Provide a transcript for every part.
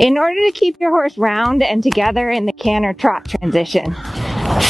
In order to keep your horse round and together in the canter trot transition,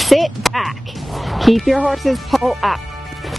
sit back. Keep your horse's poll up.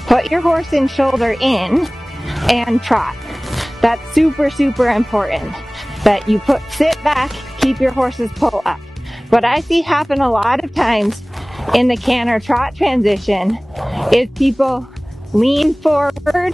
Put your horse in shoulder in and trot. That's super, super important that you put sit back, keep your horse's poll up. What I see happen a lot of times in the canter trot transition is people lean forward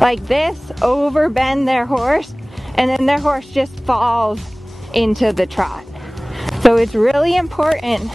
like this, overbend their horse, and then their horse just falls into the trot. So it's really important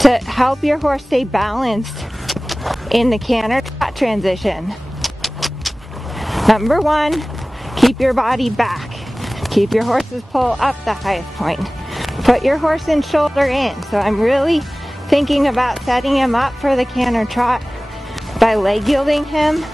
to help your horse stay balanced in the canter trot transition. Number one, keep your body back. Keep your horse's poll up the highest point. Put your horse in shoulder in. So I'm really thinking about setting him up for the canter trot by leg yielding him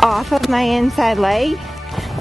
off of my inside leg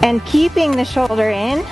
and keeping the shoulder in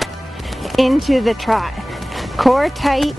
into the trot. Core tight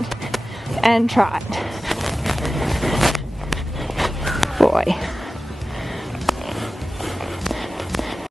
and trot. Boy.